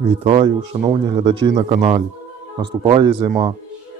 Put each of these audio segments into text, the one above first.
Вітаю, шановні глядачі на каналі. Наступає зима,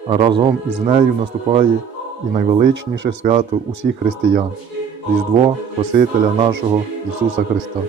а разом із нею наступає і найвеличніше свято усіх християн Різдво Спасителя нашого Ісуса Христа.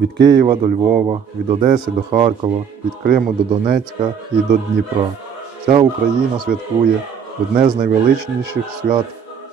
Від Києва до Львова, від Одеси до Харкова, від Криму до Донецька і до Дніпра. Вся Україна святкує одне з найвеличніших свят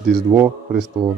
Різдво Христове.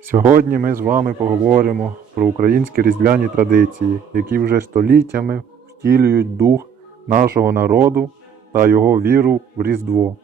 Сьогодні ми з вами поговоримо про українські різдвяні традиції, які вже століттями втілюють дух нашого народу та його віру в Різдво.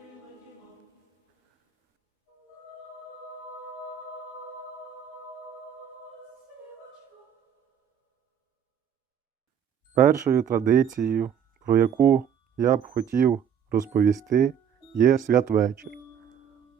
Першою традицією, про яку я б хотів розповісти, є святвечір.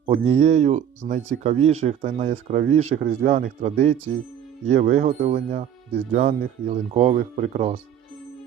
Однією з найцікавіших та найяскравіших різдвяних традицій є виготовлення різдвяних ялинкових прикрас,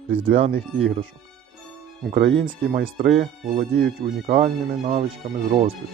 різдвяних іграшок. Українські майстри володіють унікальними навичками з розпису,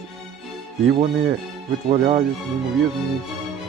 і вони витворяють неймовірні,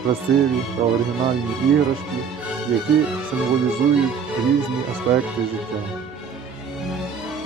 красиві та оригінальні іграшки, які символізують різні аспекти життя.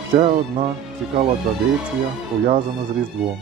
Ще одна цікава традиція пов'язана з Різдвом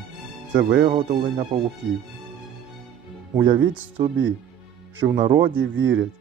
це виготовлення павуків. Уявіть собі, що в народі вірять,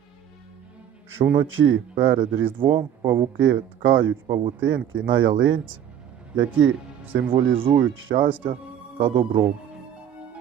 що вночі перед Різдвом павуки ткають павутинки на ялинці, які символізують щастя та добро.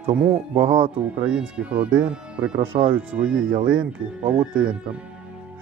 Тому багато українських родин прикрашають свої ялинки павутинками,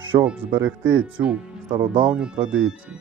щоб зберегти цю стародавню традицію.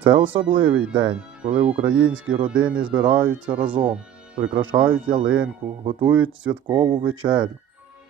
Це особливий день, коли українські родини збираються разом, прикрашають ялинку, готують святкову вечерю.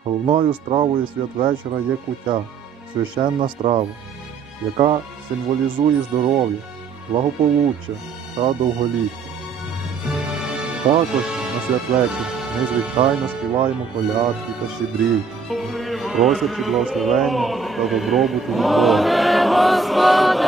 Головною стравою святвечора є куття, священна страва, яка символізує здоров'я, благополуччя та довголіття. Також на святлечі, ми звичайно співаємо колядки та щедрівки, просячи благословення та добробуту на Бога.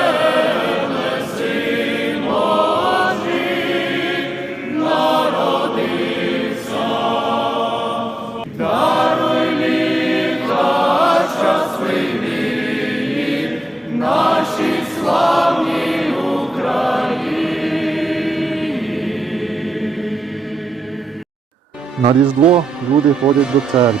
На Різдво люди ходять до церкви,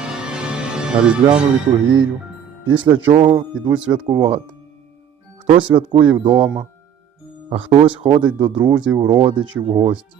на різдвяну літургію, після чого йдуть святкувати. Хтось святкує вдома, а хтось ходить до друзів, родичів, гості.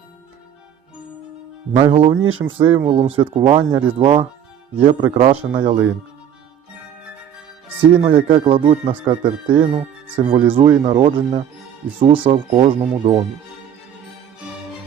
Найголовнішим символом святкування Різдва є прикрашена ялинка. Сіно, яке кладуть на скатертину, символізує народження Ісуса в кожному домі.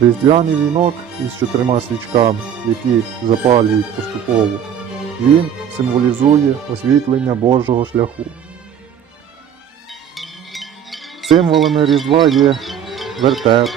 Різдвяний вінок із чотирма свічками, які запалюють поступово, він символізує освітлення Божого шляху. Символами Різдва є вертеп,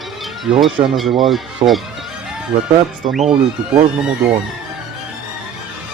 його ще називають шопка. Вертеп встановлюють у кожному домі,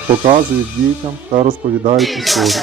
показують дітям та розповідають історії.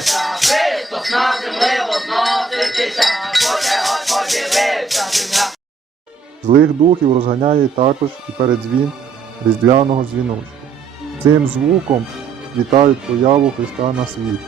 Злих духів розганяє також і передзвін різдвяного дзвіночка. Цим звуком вітають появу Христа на світ.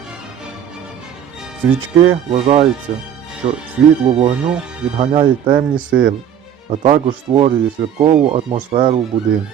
Свічки вважається, що світло вогню відганяє темні сили, а також створює святкову атмосферу в будинку.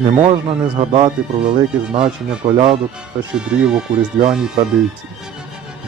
Не можна не згадати про велике значення колядок та щедрівок у різдвяній традиції.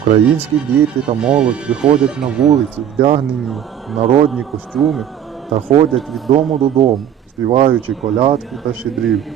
Українські діти та молодь виходять на вулиці, вдягнені в народні костюми та ходять від дому додому, співаючи колядки та щедрівки.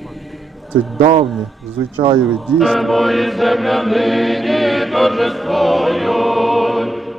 Це давнє звичаєве дійство, Мої землянині торжествують,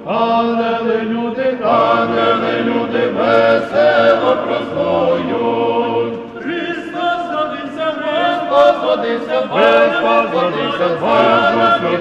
ангели люди, ангели люди весело празднують. Христос родився, Христос Богородице, Богородице, Богородице,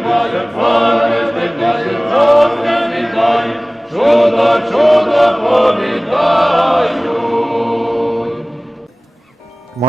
Богородице,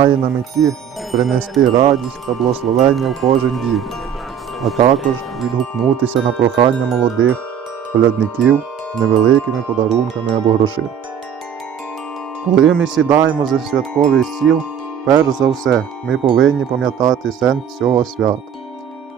має на меті принести радість та благословення в кожен дім, а також відгукнутися на прохання молодих колядників невеликими подарунками або грошима. Коли ми сідаємо за святковий стіл, перш за все, ми повинні пам'ятати сенс цього свята.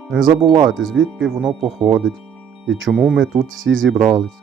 Не забувати, звідки воно походить і чому ми тут всі зібрались.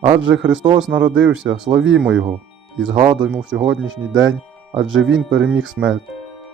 Адже Христос народився, славімо Його і згадуємо в сьогоднішній день, адже Він переміг смерть,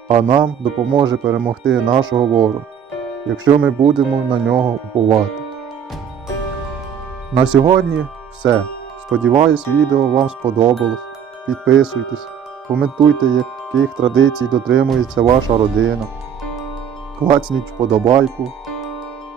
а нам допоможе перемогти нашого ворога, якщо ми будемо на нього уповати. На сьогодні все. Сподіваюсь, відео вам сподобалось. Підписуйтесь, коментуйте, яких традицій дотримується ваша родина. Клацніть вподобайку.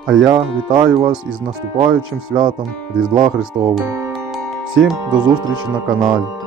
А я вітаю вас із наступаючим святом Різдва Христового. Всім до зустрічі на каналі.